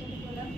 সাথে করলাম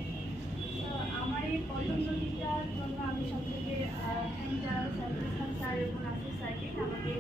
তো আমার এই পদোন্নতিটার জন্য আমি সব থেকে থ্যাংক জানাব সাইফুল স্যার এবং আসিফ স্যারকে আমাকে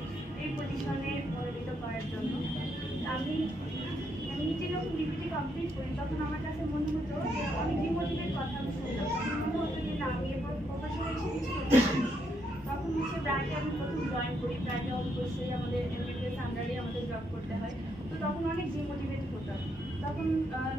এই পজিশনে মনোনীত করার জন্য। আমি আমি নিজে যখন ডিগ্রিটি কমপ্লিট করি, তখন আমার কাছে মনে হতো যে অনেক ডিমোটিভেট কথা আমি শুনতাম তখন মনে হতো যে না আমি এবার প্রফেশনে এসে কিছু করতে পারি। তখন হচ্ছে ব্র্যান্ডে আমি করি ব্র্যান্ডে অবশ্যই আমাদের এমবিবিএস আন্ডারে আমাদের জব করতে হয়। তো তখন অনেক ডিমোটিভেট হতাম। তখন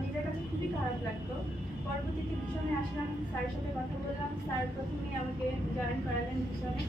নিজের কাছে খুবই খারাপ লাগতো। পরবর্তীতে ভীষণে আসলাম, স্যারের সাথে কথা বললাম। স্যার প্রথমে আমাকে জয়েন করালেন ভীষণে।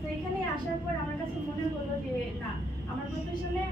তো এখানে আসার পর আমার কাছে মনে হলো যে, না, আমার প্রফেশনে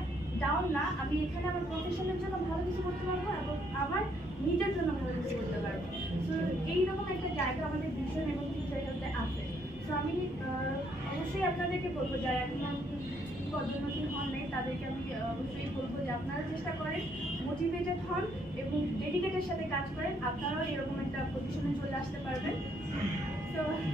ডাউন না, আমি এখানে আমার প্রফেশনের জন্য ভালো কিছু করতে পারব এবং আমার নিজের জন্য ভালো কিছু করতে পারব। তো এইরকম একটা জায়গা আমাদের ভীষণ এবং ফিউচারটাতে আছে। তো আমি অবশ্যই আপনাদেরকে বলব যারা এখন পদোন্নতি হন নাই তাদেরকে আমি অবশ্যই বলব যে আপনারা চেষ্টা করেন মোটিভেটেড হন এবং ডেডিকেটের সাথে কাজ করেন আপনারাও এরকম একটা পজিশনে চলে আসতে পারবেন। তো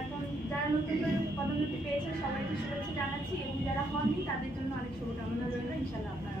এখন যারা নতুন করে পদোন্নতি পেয়েছেন সবাইকে শুভেচ্ছা জানাচ্ছি এবং যারা হননি তাদের জন্য অনেক শুভকামনা রইল ইনশাল্লাহ আপনারা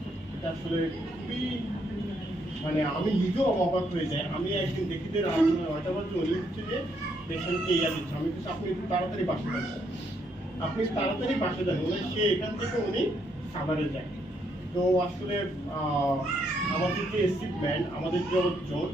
আসলে খুবই মানে আমি নিজেও অবাক হয়ে যাই। আমি একদিন দেখি যে নয়টা বাজে উনি হচ্ছে যে পেশেন্টকে ইয়া দিচ্ছে আমি কিছু আপনি একটু তাড়াতাড়ি বাসে যান। আপনি তাড়াতাড়ি বাসে যান। উনি, সে এখান থেকে উনি সাভারে যায়। তো আসলে আমাদের যে এসি ব্যান্ড আমাদের যে অর্জন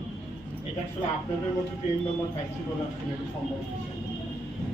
এটা আসলে আপনাদের মতো টিম মেম্বার পাইছি বলে আসলে সম্ভব।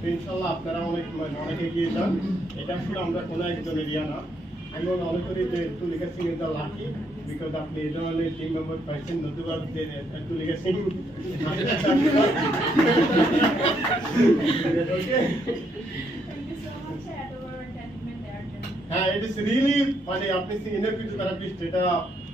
ইনশাল্লাহ আপনারা অনেক মানে অনেক এগিয়ে যান। এটা আসলে আমরা কোনো একজন এরিয়া না। আমি মনে করি যে Tulika Singh is the lucky because আপনি এই ধরনের টিম মেম্বার পাইছেন নতুবা তুলিকা সিং হ্যাঁ ইট ইস রিয়েলি মানে আপনি সিনিয়র ফিজিওথেরাপিস্ট এটা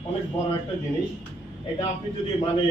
অনেক বড় একটা জিনিস। এটা আপনি যদি মানে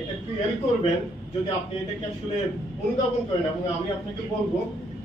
এটা ফিল করবেন, যদি আপনি এটাকে আসলে অনুধাবন করেন এবং আমি আপনাকে বলব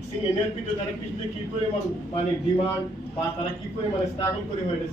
সিনিয়র ফিজিওথেরাপিস্টদের কি পরিমাণ মানে ডিমান্ড বা তারা কি স্ট্রাগল করে এটা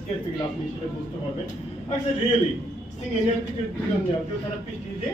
আপনি সেটা বুঝতে পারবেন। রিয়েলি সিনিয়র ফিজিওথেরাপিস্ট যে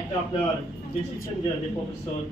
একটা আপনার যে শিক্ষণ যে প্রফেসর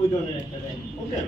ওই ধরনের একটা ওকে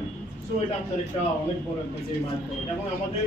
সো এটা আপনার একটা অনেক বড় একটা যে এবং আমাদের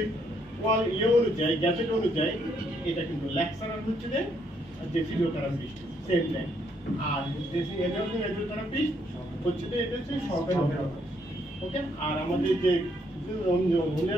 ওয়াল ইয়ে অনুযায়ী গ্যাজেট অনুযায়ী, এটা কিন্তু লেকচারার হচ্ছে যে যে ফিজিওথেরাপিস্ট সেম র্যাঙ্ক আর দেশে এটা হচ্ছে যে এটা হচ্ছে সরকারি ওকে আর আমাদের যে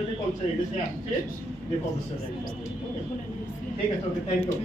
যে কনসার্ট এটা হচ্ছে আসছে যে প্রফেসর ঠিক আছে ওকে থ্যাংক ইউ